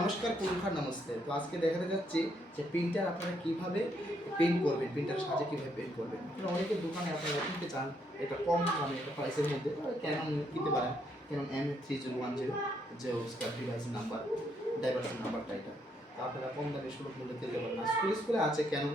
নমস্কার পরীক্ষা নমস্তে। তো আজকে দেখাতে যাচ্ছি যে প্রিন্টার আপনারা কীভাবে পেন্ট করবেন প্রিন্টার সাজে কীভাবে পেন্ট করবেন। আপনারা অনেকের দোকানে আপনারা কিনতে চান, এটা কম দামে একটা প্রাইসের মধ্যে কেন কিনতে পারেন। কেন M three zero one zero যে উসকার ডিভাইসের নাম্বার ড্রাইভার্সের নাম্বারটা এটা আপনারা কম দামে সুলভ মূল্যে দিতে পারেন না স্কুল স্কুলে আছে কেন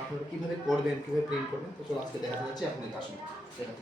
আপনারা কীভাবে করবেন, কীভাবে প্রিন্ট করবেন, তো চলো আজকে দেখাতে যাচ্ছি, আপনাদের আসুন দেখাতে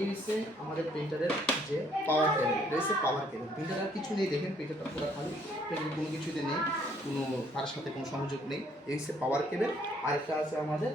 এই হচ্ছে আমাদের প্রিন্টারের যে পাওয়ার কেবল এটা পাওয়ার কেবল প্রিন্টার আর কিছু নেই, দেখেন প্রিন্টারটা পুরো খালি। প্রিন্টার কোনো কিছুতে নেই, কোনো তার সাথে কোনো সংযোগ নেই। এই হচ্ছে পাওয়ার কেবল আর একটা আছে আমাদের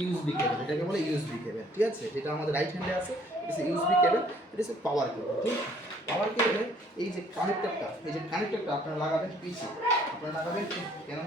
ইউএসবি কেবল এটাকে বলে ইউএসবি কেবল ঠিক আছে? যেটা আমাদের রাইট হ্যান্ডে আছে, এটা হচ্ছে ইউএসবি কেবল এটা হচ্ছে পাওয়ার কেবল ঠিক? আছে পাওয়ার কেবলের এই যে কানেক্টরটা এই যে কানেক্টরটা আপনারা লাগাবেন পিছে, আপনারা লাগাবেন কেন?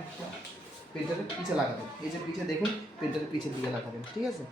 প্রিন্টারের পিছে লাগাবেন। এই যে পিছে দেখুন প্রিন্টারের পিছের দিকে লাগাবেন, ঠিক আছে?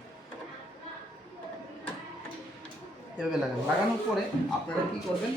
এভাবে লাগাবেন। লাগানোর পরে আপনারা কি করবেন?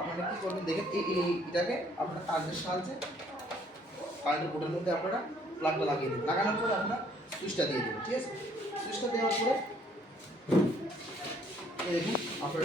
আপনারা কি করবেন? দেখেন, এই এটাকে আপনারা কারেন্টের সাহায্যে কারেন্টের বোর্ডের মধ্যে আপনারা প্লাগটা লাগিয়ে দেবেন লাগানোর পরে আপনারা সুইচটা দিয়ে দেবেন ঠিক আছে? সুইচটা দেওয়ার পরে দেখুন, আপনারা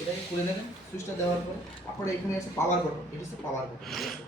এটাকে খুলে নেবেন সুইচটা দেওয়ার পরে আপনারা এখানে আছে পাওয়ার বটন এটা হচ্ছে পাওয়ার বটন ঠিক আছে?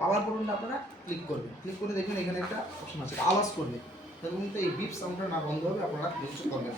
পাওয়ার বটনটা আপনারা ক্লিক করবেন। ক্লিক করে দেখবেন এখানে একটা অপশন আছে, আওয়াজ করবে। তার কিন্তু এই বিপ সাউন্ডটা না বন্ধ হবে, আপনারা ইউজ করবেন।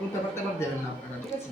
কোন পেপার টেপার দেবেন না আপনারা, ঠিক আছে?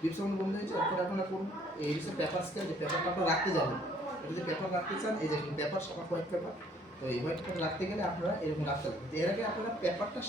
বিপ সাউন্ড বন্ধ হয়েছে এরপর আপনারা কোন এই হচ্ছে পেপার স্কেল যে পেপারটা আপনারা রাখতে যাবেন, এটা যে পেপার রাখতে চান, এই যে পেপার সাপা হোয়াইট পেপার তো এই হোয়াইট পেপার রাখতে গেলে আপনারা এরকম রাখতে তো এর আগে আপনারা পেপারটা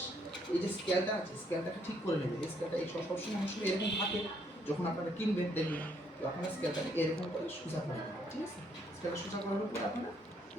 এই যে স্কেলটা আছে স্কেলটাকে ঠিক করে নেবেন। এই স্কেলটা এই সব সবসময় অংশ এরকম থাকে, যখন আপনারা কিনবেন, দেখবেন, তো আপনারা স্কেলটাকে এরকম করে সোজা করে নেবেন, ঠিক আছে? স্কেলটা সোজা করার পর আপনারা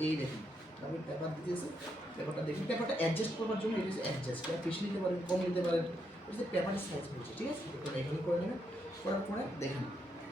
এই দেখুন, আমি পেপার দিতেছি পেপারটা দেখুন পেপারটা অ্যাডজাস্ট করবার জন্য, এটা অ্যাডজাস্ট বেশি নিতে পারেন, কম নিতে পারেন হচ্ছে পেপারের সাইজ বলছে ঠিক আছে এটা এখানে করে নেবেন করার পরে দেখেন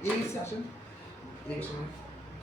এই হচ্ছে আসেন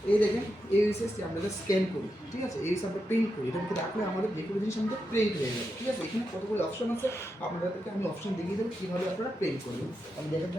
এই দেখেন এই হচ্ছে আমরা এটা স্ক্যান করি ঠিক আছে এই আমরা প্রিন্ট করি এটা রাখলে আমাদের যে কোনো জিনিস আমাদের প্রিন্ট হয়ে যাবে ঠিক আছে? এখানে কতগুলো অপশন আছে আপনাদেরকে আমি অপশন দেখিয়ে দেবো কীভাবে আপনারা প্রিন্ট করবেন আমি দেখেন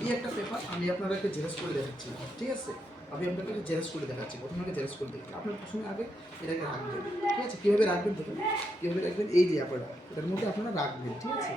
এই একটা পেপার আমি আপনাদেরকে জেরক্স করে দেখাচ্ছি ঠিক আছে আমি আপনাকে জেরক্স করে দেখাচ্ছি, প্রথমে আগে জেরক্স করে দেখি। আপনার প্রথমে আগে এটাকে রাখবেন, ঠিক আছে? কীভাবে রাখবেন দেখুন কীভাবে রাখবেন? এই যে আপনারা, এটার মধ্যে আপনারা রাখবেন, ঠিক আছে?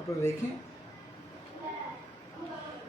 আপনারা রেখে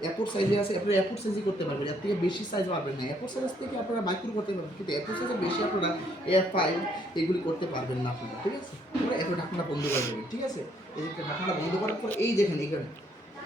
এয়ারপোর্ট সাইজে আছে, আপনারা এয়ারপোর্ট সাইজই করতে পারবেন। এর থেকে বেশি সাইজ পারবেন না। এয়ারপোর্ট সাইজ থেকে আপনারা মাইক্রো করতে পারবেন, কিন্তু এয়ারপোর্ট সাইজে বেশি আপনারা এয়ার ফাইভ এগুলি করতে পারবেন না আপনারা, ঠিক আছে? আপনারা এখন ঢাকনাটা বন্ধ করে দেবেন, ঠিক আছে? এই যে ঢাকনাটা বন্ধ করার পর এই দেখেন এখানে,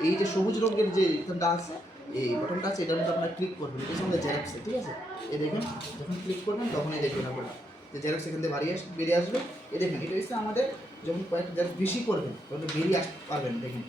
এই যে সবুজ রঙের যে বাটনটা আছে এই বাটনটা আছে এটার মধ্যে আপনারা ক্লিক করবেন। এটা সঙ্গে জেরক্সে ঠিক আছে? এই দেখুন, যখন ক্লিক করবেন, তখনই দেখবেন আপনারা। যে জেরক্স এখান থেকে বাড়িয়ে আস, বেরিয়ে আসবে। এই দেখুন, এটা হচ্ছে আমাদের যখন কয়েকটা জেরক্স বেশি করবেন তখন বেরিয়ে আসতে পারবেন, দেখুন।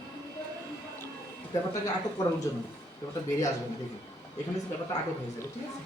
পেপারটাকে আটক করার জন্য পেপারটা বেরিয়ে আসবেন দেখুন। এখানে পেপারটা আটক হয়ে যাবে, ঠিক আছে?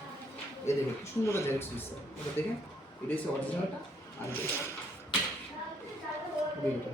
এই দেখুন সুন্দর জেরক্স দিচ্ছে। এটা দেখেন, এটা হচ্ছে অরিজিনালটা আর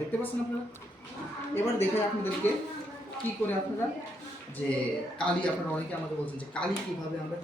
দেখতে পাচ্ছেন আপনারা? এবার দেখে আপনাদেরকে কি করে আপনারা যে কালি, আপনারা অনেকে আমাকে বলছেন যে কালি কীভাবে আমরা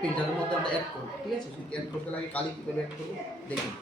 প্রিন্টারের মধ্যে আমরা অ্যাড করব, ঠিক আছে? যদি অ্যাড করতে লাগে কালি কীভাবে অ্যাড করব, দেখুন।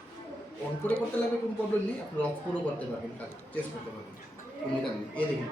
অন করে করতে লাগবে কোনো প্রবলেম নেই, আপনারা অফ করেও করতে পারবেন কালি চেষ্টা করতে পারবেন। কোনো এটা নেই। এ দেখুন,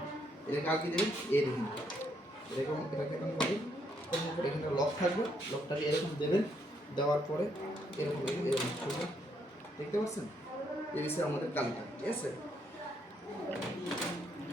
এটা কাল কি দেবেন এ দেখুন। এরকম এটাকে করে এখানে লক থাকবে লকটাকে এরকম দেবেন, দেওয়ার পরে এরকম এরকম। দেখতে পাচ্ছেন? এই বিষয়ে আমাদের কালিটা, ঠিক আছে?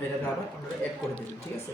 এটাকে আবার আপনারা অ্যাড করে দেবেন ঠিক আছে?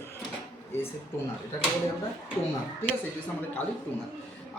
এই সে টোনার এটাকে বলে আমরা টোনার ঠিক আছে? এটা হচ্ছে আমাদের কালির টোনার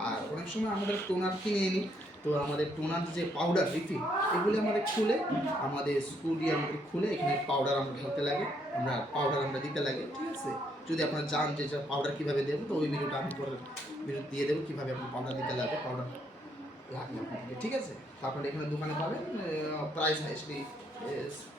আর অনেক সময় আমাদের টোনার কিনে নিই তো আমাদের টোনার যে পাউডার রিফিল এগুলি আমাদের খুলে, আমাদের স্ক্রু দিয়ে আমাদের খুলে, এখানে পাউডার আমরা ঢালতে লাগে, আমরা পাউডার আমরা দিতে লাগে, ঠিক আছে? যদি আপনারা জান যে পাউডার কীভাবে দেবো, তো ওই ভিডিওটা আমি পরে ভিডিও দিয়ে দেবো, কীভাবে আপনার পাউডার দিতে লাগে পাউডার লাগবে আপনাদেরকে, ঠিক আছে? তো আপনারা এখানে দোকানে পাবেন প্রাইস আসলে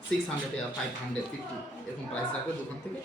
six hundred five hundred fifty এরকম প্রাইস রাখবে দোকান থেকে।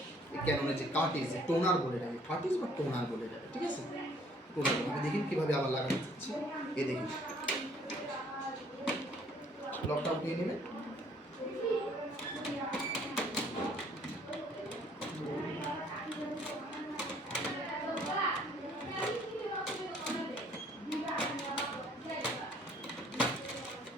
ক্যাননের যে কাটিস টোনার বলে রাখে কাটিস বা টোনার বলে রাখে ঠিক আছে? টোনার আমি দেখি কীভাবে আবার লাগানো যাচ্ছে। এ দেখি। লকটা উঠিয়ে নেবে।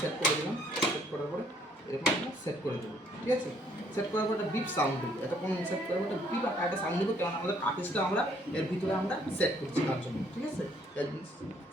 সেট করে দিলাম সেট করার পরে এরকম আমরা সেট করে দেবো, ঠিক আছে? সেট করার পর একটা বিপ সাউন্ড দেবো। কোনো সেট করার পর একটা বিপ আর একটা সাউন্ড দেবো কারণ আমাদের কার্টেজটা আমরা, এর ভিতরে আমরা সেট করছি তার জন্য, ঠিক আছে?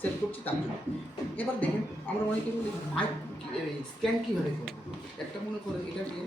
সেট করছি তার জন্য। এবার দেখেন, আমরা অনেকে বলি মাইক স্ক্যান কীভাবে করব? একটা মনে করেন এটাকে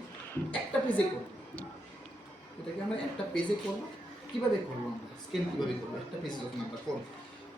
একটা পেজে করব। এটাকে আমরা একটা পেজে করব। কীভাবে করব আমরা? স্ক্যান কীভাবে করব? একটা পেজে যখন আমরা করব,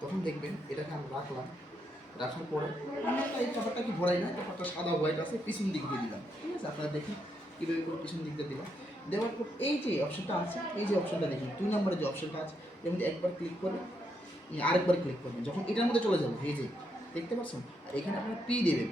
তখন দেখবেন এটাকে আমরা রাখলাম রাখার পরে আমি একটা এই কাপড়টা কি ভরাই না কাপড়টা সাদা হোয়াইট আছে পিছন দিক দিয়ে দিলাম। ঠিক আছে? আপনারা দেখুন কীভাবে করে পিছন দিক দিয়ে দিলাম। দেওয়ার পর এই যে অপশনটা আছে এই যে অপশনটা দেখুন দুই নম্বরে যে অপশনটা আছে এর মধ্যে একবার ক্লিক উম, আরেকবার ক্লিক করবেন। যখন এটার মধ্যে চলে যাবে এই যে দেখতে পাচ্ছেন? আর এখানে আপনারা প্রি দেবেন।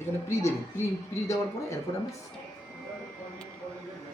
এখানে প্রি দেবেন। প্রি প্রি দেওয়ার পরে এরপরে আমরা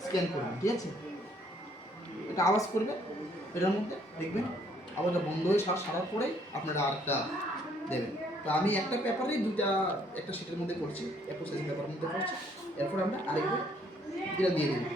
স্ক্যান করবেন ঠিক আছে? এটা আওয়াজ করবে এটার মধ্যে দেখবেন আওয়াজটা বন্ধ হয়ে সার সারার পরে আপনারা আরেকটা দেবেন। তো আমি একটা পেপারে দুইটা, একটা সিটের মধ্যে করছি একুশ সাইজ পেপারের মধ্যে করছি, এরপর আমরা আরেকবার এটা দিয়ে দেবো।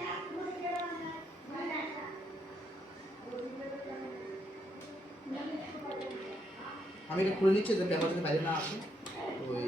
আমি এটা খুলে নিচ্ছি যে পেপার যদি বাইরে না আসে ওই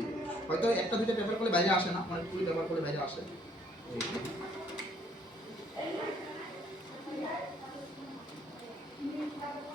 হয়তো একটা দুইটা পেপার করলে বাইরে আসে না, অনেক কুড়ি পেপার করলে বাইরে আসে।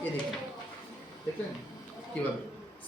এ দেখলেন? কীভাবে?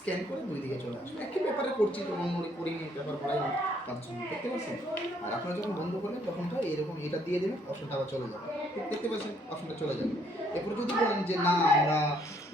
স্ক্যান করে দুই দিকে চলে আসবে। একই ব্যাপারে করছি তো অন্য করিনি ব্যাপার করাই না তার জন্য, দেখতে পাচ্ছেন? আর আপনারা যখন বন্ধ করবেন তখন তো এরকম এটা দিয়ে দেবেন অপশনটা আবার চলে যাবে। দেখতে পাচ্ছেন অপশনটা চলে যাবে। এরপরে যদি বলেন যে, না, আমরা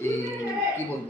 এই, কী বলব,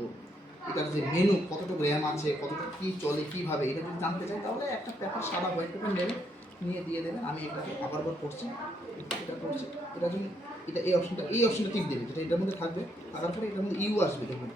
এটার যে মেনু কতটুকু র্যাম আছে কতটুকু কী চলে, কীভাবে, এটা যদি জানতে চাই, তাহলে একটা পেপার সাদা হোয়াইট পেপার নেবেন, নিয়ে দিয়ে দেবেন। আমি এটাকে আবার বার করছি, এটা করছি। এটা যদি এটা এই অপশনটা এই অপশনটা টিপ দেবে, যেটা এটার মধ্যে থাকবে, থাকার পরে এটার মধ্যে ইউ আসবে দেখুন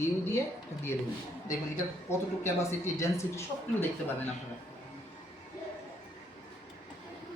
ইউ দিয়ে এটা দিয়ে দেবেন দেখবেন এটা কতটুকু ক্যাপাসিটি ডেন্সিটি সবগুলো দেখতে পাবেন আপনারা।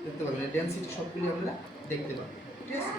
দেখতে পাবেন ডেন্সিটি সবগুলো আপনারা দেখতে পাবেন। ঠিক আছে?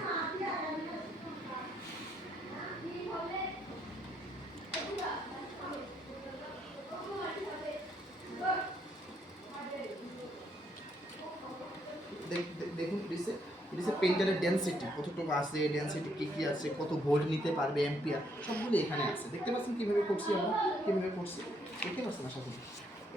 দেখুন প্লিজে প্লিজে পেন্টারের ডেন্সিটি কতটুকু আছে ডেন্সিটি কী কী আছে, কত ভোল্ট নিতে পারবে এম্পিয়ার সবগুলো এখানে আছে। দেখতে পাচ্ছেন কীভাবে করছি আমরা? কীভাবে করছি? দেখতে পাচ্ছেন আশা করি।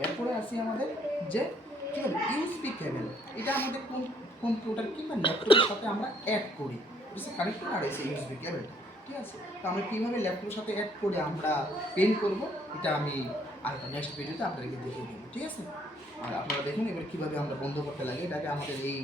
এরপরে আসি আমাদের যে কী বলে ইউএসবি কেবল এটা আমাদের কোন কম্পিউটার কিংবা ল্যাপটপের সাথে আমরা অ্যাড করি। কানেক্ট করা রয়েছে ইউএসবি কেবলটা ঠিক আছে? তো আমরা কীভাবে ল্যাপটপের সাথে অ্যাড করে আমরা পেন করব, এটা আমি আর নেক্সট ভিডিওতে আপনাদেরকে দেখিয়ে দেবো, ঠিক আছে? আর আপনারা দেখুন এবার কীভাবে আমরা বন্ধ করতে লাগে। এটাকে আমাদের এই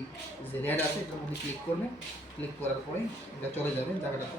যে রেড আছে, এটার মধ্যে ক্লিক করবেন ক্লিক করার পরে এটা চলে যাবে জায়গাটাতে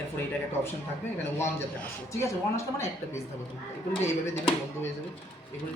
এরপরে এটাকে একটা অপশন থাকবে, এখানে ওয়ান যাতে আসে। ঠিক আছে ওয়ান আসলে মানে একটা পেজ থাকবে। এগুলো যে এইভাবে দেবেন, বন্ধ হয়ে যাবে। এগুলো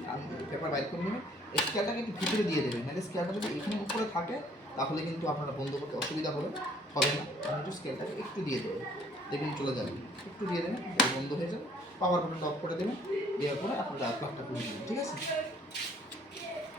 পেপার বাইর করে নেবেন স্কেলটাকে একটু ভিতরে দিয়ে দেবেন। মানে স্কেলটা যদি এখানে উপরে থাকে, তাহলে কিন্তু আপনারা বন্ধ করতে অসুবিধা হবে হবে না। আপনি একটু স্কেলটাকে একটু দিয়ে দেবেন দেখুন চলে যাবে। একটু দিয়ে দেবেন, বন্ধ হয়ে যাবে। পাওয়ার বাটনটা অফ করে দেবেন। দেওয়ার পরে আপনারা প্লাগটা করে ঠিক আছে?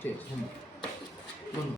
ঠিক আছে ধন্যবাদ।